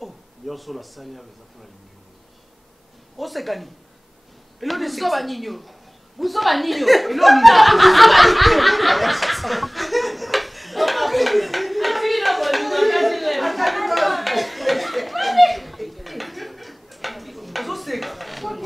Oh. Nionso na sali awa eza pona lingi mingi. Oseka nini? Elo de sika ba nini yo? Buzoba nini yo? Elo nini?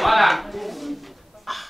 Voilà.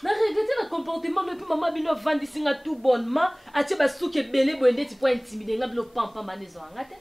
na regrete na comportement me mpe mama bino avandisi nga tout bonnement atie basuki ebele boye ndeti mpo intimide nga bino pampamba na ezwaka nga te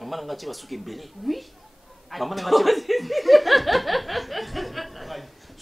Maman nanga tia basuki ebele. Oui. Maman nanga tia.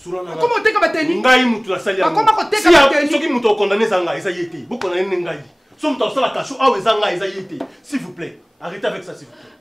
Comment teka ba tenue? Ngai mutu na sali. Akoma ko teka ba tenue. Soki mutu okondane za ngai eza yete. Boko na yene ngai. Soki mutu osala kasho awa eza ngai eza yete. S'il vous plaît, arrêtez avec ça s'il vous plaît.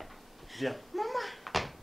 Viens. Maman.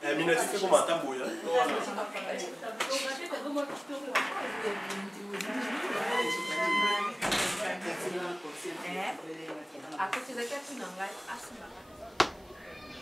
Eh, mina sisi koma ata boye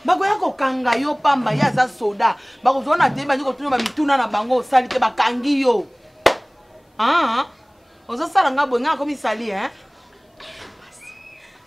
bakoya kokanga yo pamba ye aza soda bakozwa na te bandi kotuna bamituna na bango osali te bakangi yo ah, ozosala nga boye nga akomisali e eh?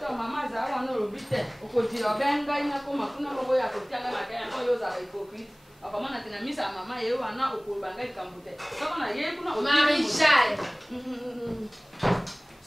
to mama azala wana olobi te okodila obe ngai nakoma kuna moko ya kotia ngai makaya yango yo ozala hypocrite okomona te na misa ya mama ye wana okoloba ngai likambo te soko na ye kuna marijal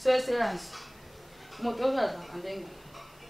soeserance moto oyo azalaka ndenge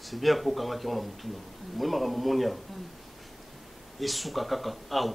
C'est bien po kanga ki ona mutu na. Moi makambo moni awa. Esuka kaka awa.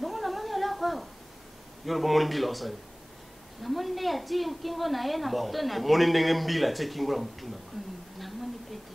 Bongo na moni eloko awa. Yo lobo moni mbila osali. Na moni nde ati kingo na ye na mutu na. Bon, moni ndenge mbila ati kingo na mutu na. Na moni pete.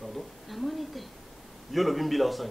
Pardon? Na moni te. Yo lobi mbila osali.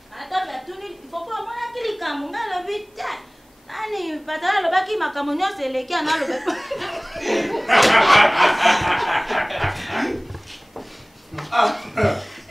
Atobi atuni ifopo amonaki likambo ngai alobi te nani patala alobaki makambo nyonso eleki ana alobi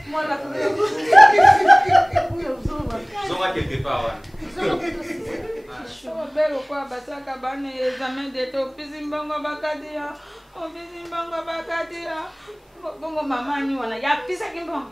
mwana zonga quelque part wana obele kwa basaka bana ya examen dete opesi mbongo bakati ya opesi mbongo bakati ya bongo mama ni wana yapesaki mbongo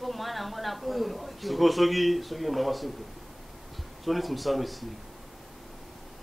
po mwana yango na sikoyo soki soki mama soko so neti mosala esili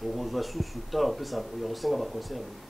okozwa susu ntango opesa ya kosenga baconseil yango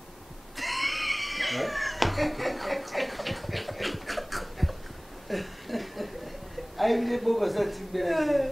ayebile boko aza timbela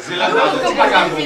Zela na zo tika ka ngo. Eh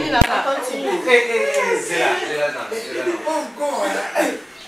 eh eh zela zela na zela na. Oh God.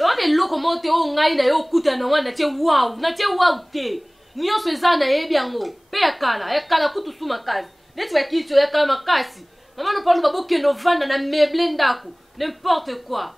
Wana eloko moko te oyo ngai na yo okutana na wana natie wau natie wau te nyonso eza nayebi yango mpe ya kala ya kala kutu su makasi neti bakiti oyo ya kala makasi mama lopaluba bokende ovanda na meble ndako N'importe quoi.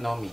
Naomi,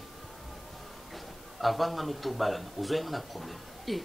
avant nga no tobalana, ozwa nga na problème. Eh,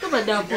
to ba dabo.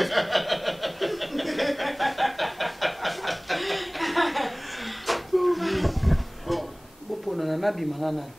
Boponana nabima na nani?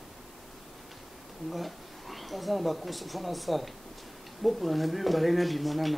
Nga aza na bakoso fona sala. Boponana bino balai nabima na nani?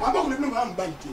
Maboko lebino mama mobali te.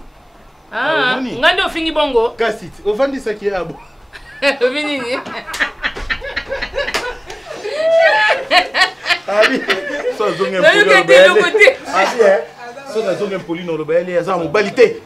Ah, ah nga nde ofingi bongo. Kasi ofandisaki ye abo. Obi nini? Abi, so azonga mpoli oloba yale. Abi, eh? so azonga mpoli na oloba yale aza mobali te.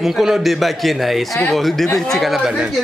mokolo deba ake na ye soko deba etika na banani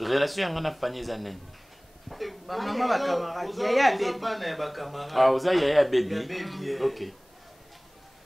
relation yanga na fani eza nini ah, oza yaya ya bebi eh. ok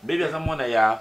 bebi aza mwana ya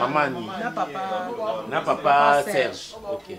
mamani na papa serge ok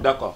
D'accord.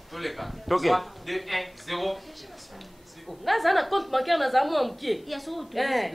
Toke. 2 1 0 naza na compte bancaire naza mwa moke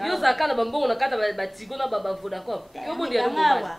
yo ozalaka na bambongo na kata batigo na bavodacom yo bodi ya lomoba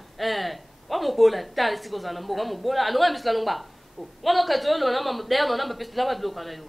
wa mobola ta esika ozala na mbongo wa mobola alonga misu nalonga wana okati oyolona na mama dayama na mapesi na babiloka na yo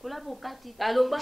Kola bokati alomba.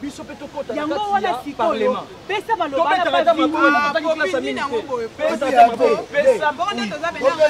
biso mpe tokota yango wana sikoyo pesa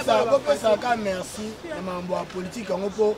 balobapesaka merci na mambo ya politike yango mpo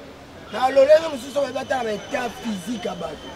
na lolenge mosusu oyo batala ba etat physique ya bato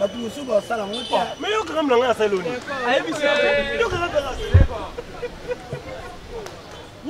bato mosusu basala yango te me yokaka mlanga ya saloni ayebisi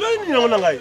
yoyini yango na ngai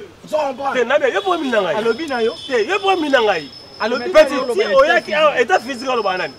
te nabe yo bomi na ngai alobi na yo te yo bomi na ngai alobi peti oyaki awa etat physique alobaka nani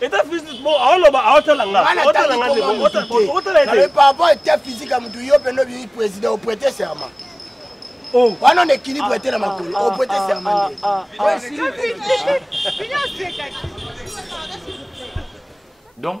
État physique bon aoloba aotala nga otala nga ndeko otala ete par rapport état physique ya motu yo pende obimi président oprete serment wana na équilibre ete na makolo oprete serment nde donc